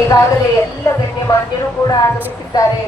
ಈಗಾಗಲೇ ಎಲ್ಲ ಗಣ್ಯಮಾನ್ಯರು ಕೂಡ ಆಗಮಿಸಿದ್ದಾರೆ.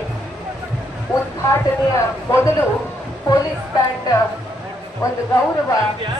ಉದ್ಘಾಟನೆಯ ಮೊದಲು ಪೊಲೀಸ್ ಬ್ಯಾಂಡ್ ಒಂದು ಗೌರವ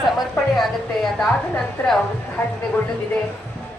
ಸಮರ್ಪಣೆ ಆಗುತ್ತೆ. ಅದಾದ ನಂತರ ಉದ್ಘಾಟನೆಗೊಳ್ಳಲಿದೆ.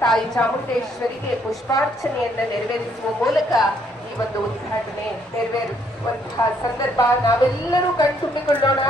ತಾಯಿ ಚಾಮುಂಡೇಶ್ವರಿಗೆ ಪುಷ್ಪಾರ್ಚನೆಯನ್ನ ನೆರವೇರಿಸುವ ಮೂಲಕ ಈ ಒಂದು ಉದ್ಘಾಟನೆ ನೆರವೇರಿಸುವಂತಹ ಸಂದರ್ಭ ನಾವೆಲ್ಲರೂ ಕಣ್ತುಂಬಿಕೊಳ್ಳೋಣ.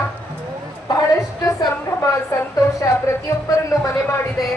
ಬಹಳಷ್ಟು ಸಂಭ್ರಮ, ಸಂತೋಷ ಪ್ರತಿಯೊಬ್ಬರಲ್ಲೂ ಮನೆ ಮಾಡಿದೆ.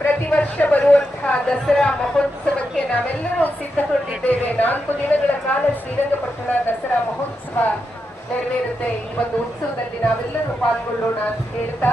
ಪ್ರತಿ ವರ್ಷ ಬರುವಂತಹ ದಸರಾ ನಾವೆಲ್ಲರೂ ಸಿದ್ಧಗೊಂಡಿದ್ದೇವೆ. ನಾಲ್ಕು ದಿನಗಳ ಕಾಲ ಶ್ರೀರಂಗಪಟ್ಟಣ ದಸರಾ ಮಹೋತ್ಸವ ನೆರವೇರುತ್ತೆ. ಈ ಒಂದು ಉತ್ಸವದಲ್ಲಿ ನಾವೆಲ್ಲರೂ ಪಾಲ್ಗೊಳ್ಳೋಣ ಅಂತ ಹೇಳ್ತಾ.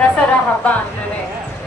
ದಸರಾ ಹಬ್ಬ ಅಂದ್ರೆ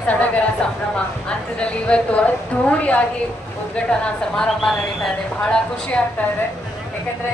ಸಡಗರ ಸಂಭ್ರಮ. ಅಂತದಲ್ಲಿ ಇವತ್ತು ಅದ್ದೂರಿಯಾಗಿ ಉದ್ಘಾಟನಾ ಸಮಾರಂಭ ನಡೀತಾ ಇದೆ. ಬಹಳ ಖುಷಿ ಆಗ್ತಾ ಇದೆ. ಯಾಕಂದ್ರೆ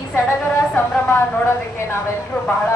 ಈ ಸಡಗರ ಸಂಭ್ರಮ ನೋಡೋದಕ್ಕೆ ನಾವೆಲ್ಲರೂ ಬಹಳ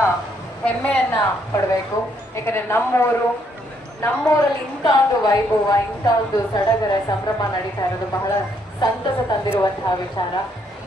ಹೆಮ್ಮೆಯನ್ನ ಪಡಬೇಕು. ಯಾಕಂದ್ರೆ ನಮ್ಮೂರು ನಮ್ಮೂರಲ್ಲಿ ಇಂಥ ಒಂದು ವೈಭವ, ಇಂಥ ಒಂದು ಸಡಗರ, ಸಂಭ್ರಮ ನಡೀತಾ ಇರೋದು ಬಹಳ ಸಂತಸ ತಂದಿರುವಂತಹ ವಿಚಾರ.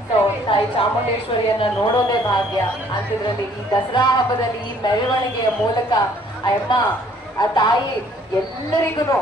ಸೊ ತಾಯಿ ಚಾಮುಂಡೇಶ್ವರಿಯನ್ನ ನೋಡೋದೇ ಭಾಗ್ಯ. ಅಂಥದ್ರಲ್ಲಿ ಈ ದಸರಾ ಹಬ್ಬದಲ್ಲಿ ಈ ಮೆರವಣಿಗೆಯ ಮೂಲಕ ಅಮ್ಮ, ಆ ತಾಯಿ ಎಲ್ಲರಿಗೂ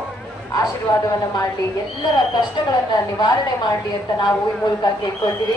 ಆಶೀರ್ವಾದವನ್ನ ಮಾಡಲಿ, ಎಲ್ಲರ ಕಷ್ಟಗಳನ್ನ ನಿವಾರಣೆ ಮಾಡಲಿ ಅಂತ ನಾವು ಈ ಮೂಲಕ ಕೇಳ್ಕೊಳ್ತೀವಿ.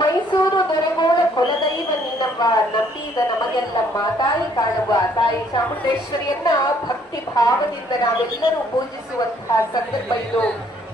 ಮೈಸೂರು ದೊರೆಗೋಳ ಕುಲದೈವ ನೀನಮ್ಮ ನಂಬಿದ ನಮಗೆಲ್ಲ ಮಾತಾಯಿ ಕಾಣುವ ತಾಯಿ ಚಾಮುಂಡೇಶ್ವರಿಯನ್ನ ಭಕ್ತಿ ಭಾವದಿಂದ ನಾವೆಲ್ಲರೂ ಪೂಜಿಸುವಂತಹ ಸಂದರ್ಭ ಇದು.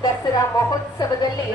ದಸರಾ ಮಹೋತ್ಸವದಲ್ಲಿ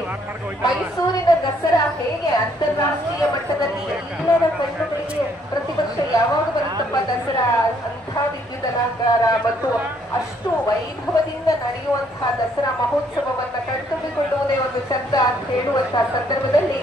ಮೈಸೂರಿನ ದಸರಾ ಹೇಗೆ ಅಂತಾರಾಷ್ಟ್ರೀಯ ಮಟ್ಟದಲ್ಲಿ ಎಲ್ಲರ ಕಣ್ಣುಗಳಿಗೆ ಪ್ರತಿ ಯಾವಾಗ ಬರುತ್ತಪ್ಪ ದಸರಾ ಅಂಥ ವಿದ್ಯುದಲಾಕಾರ ಮತ್ತು ಅಷ್ಟು ವೈಭವದಿಂದ ನಡೆಯುವಂತಹ ದಸರಾ ಮಹೋತ್ಸವವನ್ನ ಕಣ್ತುಂಬಿಕೊಳ್ಳುವುದೇ ಒಂದು ಚಂದ ಅಂತ ಹೇಳುವಂತಹ ಸಂದರ್ಭದಲ್ಲಿ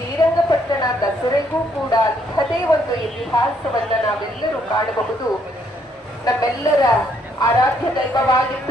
ಶ್ರೀರಂಗಪಟ್ಟಣ ದಸರೆಗೂ ಕೂಡ ಅಂಥದೇ ಒಂದು ಇತಿಹಾಸವನ್ನ ನಾವೆಲ್ಲರೂ ಕಾಣಬಹುದು. ನಮ್ಮೆಲ್ಲರ ಆರಾಧ್ಯ ದೈವವಾಗಿದ್ದ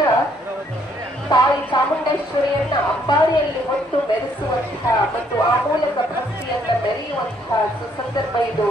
ತಾಯಿ ಚಾಮುಂಡೇಶ್ವರಿಯನ್ನ ಅಂಬಾರಿಯಲ್ಲಿ ಹೊತ್ತು ಬೆರೆಸುವಂತಹ ಮತ್ತು ಆ ಮೂಲಕ ಭಕ್ತಿಯನ್ನ ಮೆರೆಯುವಂತಹ ಸುಸಂದರ್ಭ ಇದು.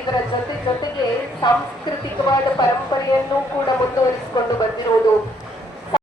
ಇದರ ಜೊತೆ ಜೊತೆಗೆ ಸಾಂಸ್ಕೃತಿಕವಾದ ಪರಂಪರೆಯನ್ನು ಕೂಡ ಮುಂದುವರಿಸಿಕೊಂಡು ಬಂದಿರುವುದು.